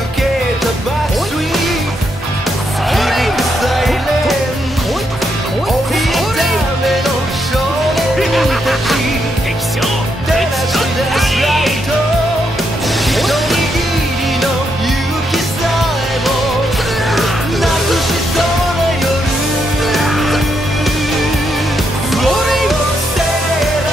yo quiero.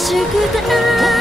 しくて。